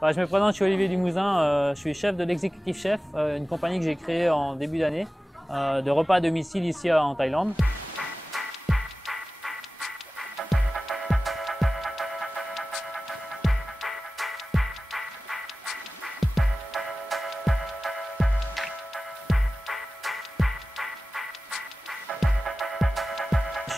Bah, je me présente, je suis Olivier Dumousin, euh, je suis chef de l'exécutif chef, euh, une compagnie que j'ai créée en début d'année euh, de repas à domicile ici en Thaïlande.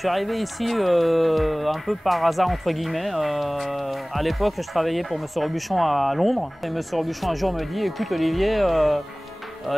Suis arrivé ici euh, un peu par hasard entre guillemets. Euh, à l'époque, je travaillais pour Monsieur Robuchon à Londres. Et Monsieur Robuchon un jour me dit "Écoute Olivier, euh,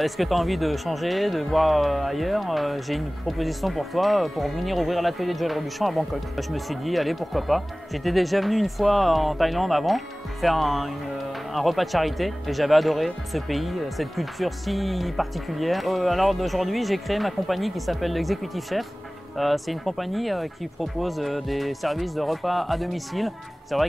est-ce que tu as envie de changer, de voir ailleurs J'ai une proposition pour toi pour venir ouvrir l'atelier de Joël Robuchon à Bangkok." Je me suis dit "Allez, pourquoi pas." J'étais déjà venu une fois en Thaïlande avant faire un, repas de charité et j'avais adoré ce pays, cette culture si particulière. Alors d'aujourd'hui, j'ai créé ma compagnie qui s'appelle l'Executive Chef. Euh, c'est une compagnie euh, qui propose euh, des services de repas à domicile. C'est vrai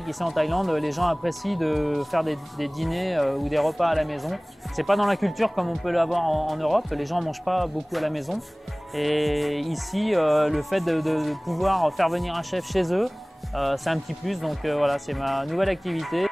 qu'ici en Thaïlande, les gens apprécient de faire des, dîners ou des repas à la maison. C'est pas dans la culture comme on peut l'avoir en, Europe. Les gens mangent pas beaucoup à la maison. Et ici, le fait de, pouvoir faire venir un chef chez eux, c'est un petit plus. Donc voilà, c'est ma nouvelle activité.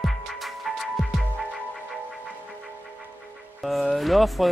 L'offre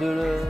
de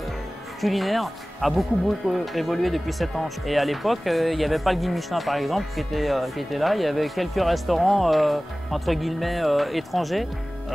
culinaire a beaucoup, beaucoup évolué depuis 7 ans. Et à l'époque, euh, il n'y avait pas le guide Michelin par exemple qui était, euh, qui était là. Il y avait quelques restaurants euh, entre guillemets étrangers,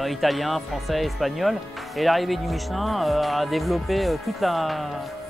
italiens, français, espagnols. Et l'arrivée du Michelin a développé toute la,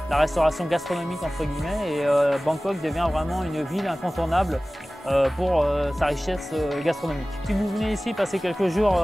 restauration gastronomique entre guillemets. Et Bangkok devient vraiment une ville incontournable pour sa richesse gastronomique. Si vous venez ici passer quelques jours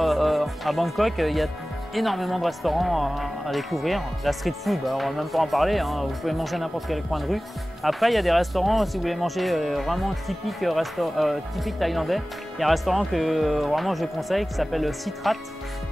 à Bangkok, il y a énormément de restaurants à, découvrir. La street food, bah, on va même pas en parler, hein, vous pouvez manger n'importe quel coin de rue. Après, il y a des restaurants, si vous voulez manger euh, vraiment typique, resto- euh, typique thaïlandais, il y a un restaurant que euh, vraiment je conseille qui s'appelle Citrat,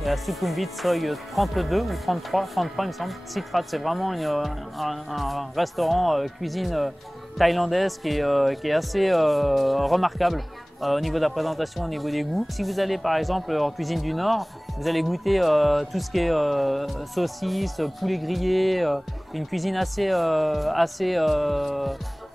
et à Sukhumvit Soy 32 ou 33, 33 il me semble. Citrat, c'est vraiment un, restaurant euh, cuisine euh, thaïlandaise qui est, euh, assez euh, remarquable euh, au niveau de la présentation, au niveau des goûts. Si vous allez par exemple en cuisine du Nord, vous allez goûter euh, tout ce qui est euh, saucisses, poulet grillé, euh, une cuisine assez, euh, assez euh,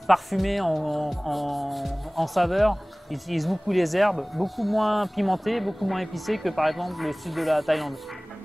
parfumée en, en, en saveur. Ils utilisent beaucoup les herbes, beaucoup moins pimentées, beaucoup moins épicées que par exemple le sud de la Thaïlande.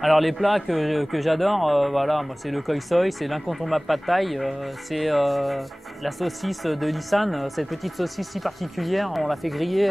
Alors les plats que, que j'adore, euh, voilà, moi c'est le koi soy, c'est l'incontournable pad euh, c'est euh, la saucisse de Lissan, cette petite saucisse si particulière, on l'a fait griller,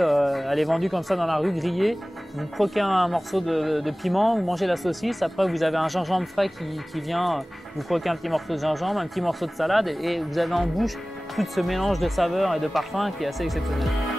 elle est vendue comme ça dans la rue grillée. Vous croquez un morceau de, de piment, vous mangez la saucisse, après vous avez un gingembre frais qui, qui vient, vous croquez un petit morceau de gingembre, un petit morceau de salade et vous avez en bouche tout ce mélange de saveurs et de parfums qui est assez exceptionnel.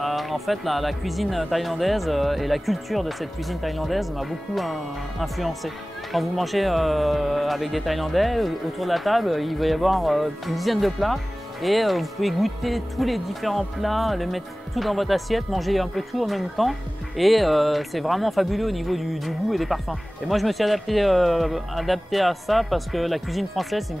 En fait, la, cuisine thaïlandaise euh, et la culture de cette cuisine thaïlandaise m'a beaucoup in- influencé. Quand vous mangez euh, avec des Thaïlandais, euh, autour de la table, il va y avoir une dizaine de plats et vous pouvez goûter tous les différents plats, les mettre tout dans votre assiette, manger un peu tout en même temps et c'est vraiment fabuleux au niveau du, goût et des parfums. Et moi, je me suis adapté, adapté à ça parce que la cuisine française, c'est une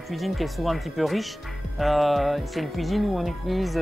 cuisine qui est souvent un petit peu riche. C'est une cuisine où on utilise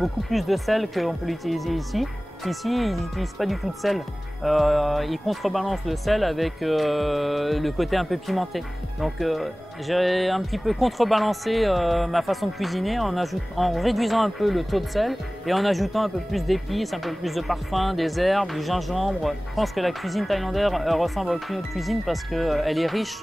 beaucoup plus de sel qu'on peut l'utiliser ici. Ici, ils n'utilisent pas du tout de sel. Euh, ils contrebalancent le sel avec euh, le côté un peu pimenté. Donc euh, j'ai un petit peu contrebalancé ma façon de cuisiner en, en réduisant un peu le taux de sel et en ajoutant un peu plus d'épices, un peu plus de parfum, des herbes, du gingembre. Je pense que la cuisine thaïlandaise ressemble à aucune autre cuisine parce qu'elle est riche.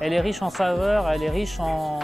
Elle est riche en saveurs, elle est riche en,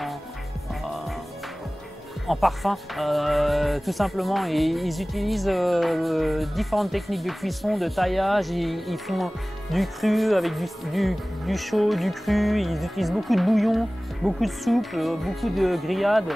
en parfum, euh, tout simplement. Et ils utilisent euh, différentes techniques de cuisson, de taillage. Ils, font du cru avec du, chaud, du cru. Ils utilisent beaucoup de bouillon, beaucoup de soupe, euh, beaucoup de grillades.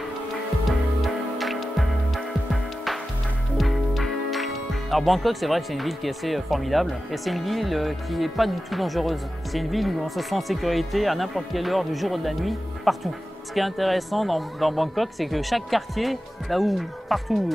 Alors Bangkok, c'est vrai que c'est une ville qui est assez formidable et c'est une ville qui n'est pas du tout dangereuse. C'est une ville où on se sent en sécurité à n'importe quelle heure du jour ou de la nuit, partout. Ce qui est intéressant dans, dans Bangkok, c'est que chaque quartier, là où, partout où,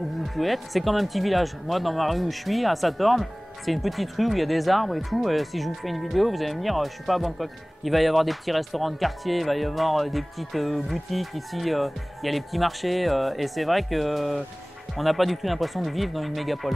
où vous pouvez être, c'est comme un petit village. Moi, dans ma rue où je suis, à Satorn, c'est une petite rue où il y a des arbres et tout. Et si je vous fais une vidéo, vous allez me dire, euh, je suis pas à Bangkok. Il va y avoir des petits restaurants de quartier, il va y avoir euh, des petites euh, boutiques ici, euh, il y a les petits marchés. euh, et c'est vrai que euh, on n'a pas du tout l'impression de vivre dans une mégapole.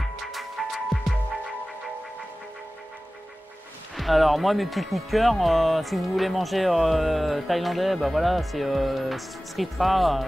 Alors moi mes petits coups de cœur, euh, si vous voulez manger euh, thaïlandais, bah voilà, c'est euh, Sritra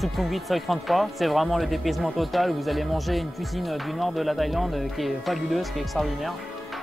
Sukhumvit Soi 33, c'est vraiment le dépaysement total. Vous allez manger une cuisine du nord de la Thaïlande qui est fabuleuse, qui est extraordinaire.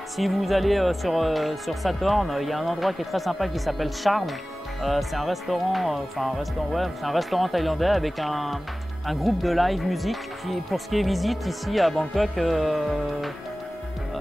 Si vous allez sur, sur Saturn, il y a un endroit qui est très sympa qui s'appelle Charm. c'est un restaurant, enfin un restaurant, thaïlandais avec un, un, groupe de live musique. Pour ce qui est visite ici à Bangkok,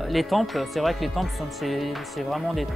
les temples, c'est vrai que les temples c'est vraiment des,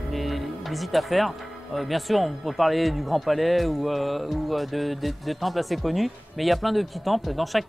visites à faire. Euh, bien sûr, on peut parler du Grand Palais ou, euh, euh, de, temples assez connus, mais il y a plein de petits temples. Dans chaque,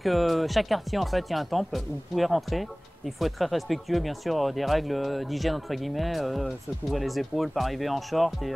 quartier, en fait, il y a un temple où vous pouvez rentrer. Il faut être très respectueux, bien sûr, des règles d'hygiène, entre guillemets, se couvrir les épaules, pas arriver en short et,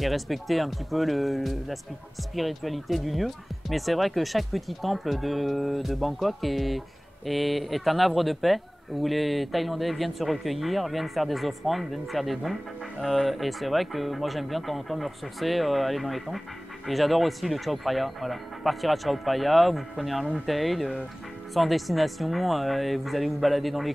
et respecter un petit peu la spiritualité du lieu. Mais c'est vrai que chaque petit temple de, Bangkok est, est un havre de paix où les Thaïlandais viennent se recueillir, viennent faire des offrandes, viennent faire des dons. Euh, et c'est vrai que moi j'aime bien de temps en temps me ressourcer, euh, aller dans les temples. Et j'adore aussi le Chao Phraya. Voilà. Partir à Chao Phraya, vous prenez un long tail, euh, sans destination, et vous allez vous balader dans les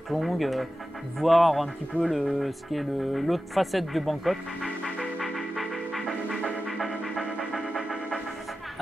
Klong, voir un petit peu le, ce qui est l'autre facette de Bangkok.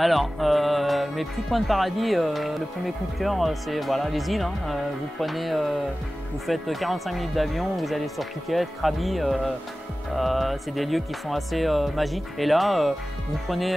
Alors, euh, mes petits coins de paradis, euh, le premier coup de cœur, euh, c'est voilà, les îles. Hein. vous prenez, vous faites 45 minutes d'avion, vous allez sur Phuket, Krabi. c'est des lieux qui sont assez magiques. Et là, vous prenez,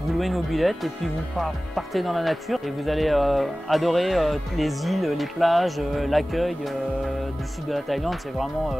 vous louez une mobilette et puis vous partez dans la nature et vous allez adorer les îles, les plages, l'accueil du sud de la Thaïlande. C'est vraiment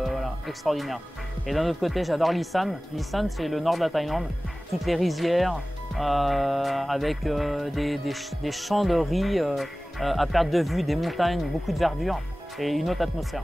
extraordinaire. Et d'un autre côté, j'adore l'Isan. L'Isan, c'est le nord de la Thaïlande. Toutes les rizières, euh, avec euh, des, champs de riz euh, à perte de vue, des montagnes, beaucoup de verdure et une autre atmosphère.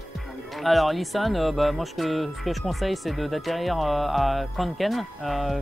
Alors Lisan, bah, moi ce que, je conseille c'est d'atterrir à Konken.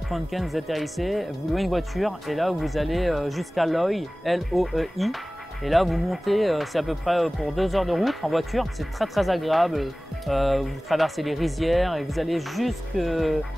Konken, vous atterrissez, vous louez une voiture et là vous allez jusqu'à Loi, L-O-E-I. Et là vous montez, c'est à peu près pour deux heures de route en voiture, c'est très très agréable. Euh, vous traversez les rizières et vous allez jusque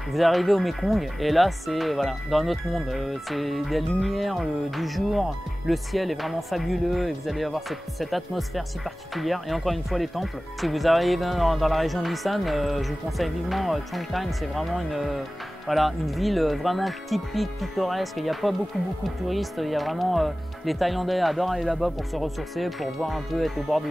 vous arrivez au Mekong. Et là c'est voilà dans un autre monde. Euh, c'est la lumière euh, du jour. Le ciel est vraiment fabuleux et vous allez avoir cette, atmosphère si particulière. Et encore une fois les temples. Si vous arrivez dans, la région de Nissan je vous conseille vivement Chongqing. C'est vraiment une voilà, une ville vraiment typique, pittoresque. Il n'y a pas beaucoup, beaucoup de touristes. Il y a vraiment, les Thaïlandais adorent aller là-bas pour se ressourcer, pour voir un peu, être au bord du,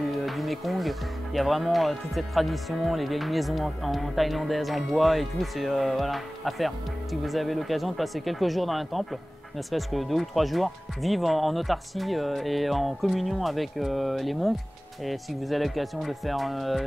du Mekong. Il y a vraiment toute cette tradition les vieilles maisons en, thaïlandaise, en bois et tout, c'est euh, voilà, à faire. Si vous avez l'occasion de passer quelques jours dans un temple, ne serait-ce que deux ou trois jours, vivre en, autarcie euh, et en communion avec euh, les monks. Et si vous avez l'occasion de faire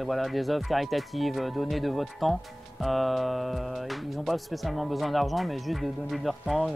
voilà, des œuvres caritatives, donner de votre temps, ils n'ont pas spécialement besoin d'argent, mais juste de donner de leur temps,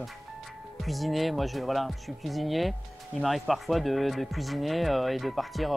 cuisiner. Moi, je, voilà, je suis cuisinier. Il m'arrive parfois de, cuisiner et de partir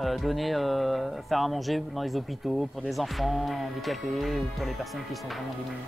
euh, donner, euh, faire à manger dans les hôpitaux pour des enfants handicapés ou pour les personnes qui sont vraiment démunies.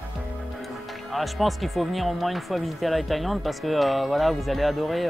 Ah, je pense qu'il faut venir au moins une fois visiter la Thaïlande parce que euh, voilà, vous allez adorer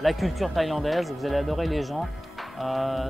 la culture thaïlandaise, vous allez adorer les gens.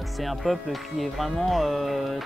C'est un peuple qui est vraiment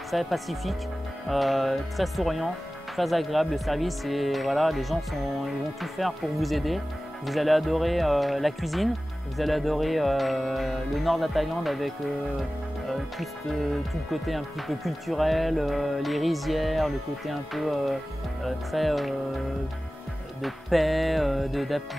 très pacifique, très souriant, très agréable le service et voilà, les gens sont, ils vont tout faire pour vous aider. Vous allez adorer la cuisine, vous allez adorer le nord de la Thaïlande avec euh, euh, tout, le côté un petit peu culturel, euh, les rizières, le côté un peu très de paix,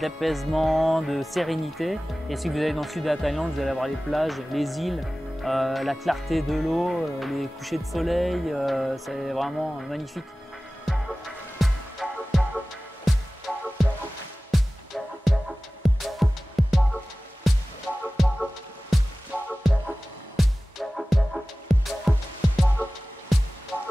d'apaisement, de, sérénité. Et si vous allez dans le sud de la Thaïlande, vous allez avoir les plages, les îles, la clarté de l'eau, les couchers de soleil, c'est vraiment magnifique.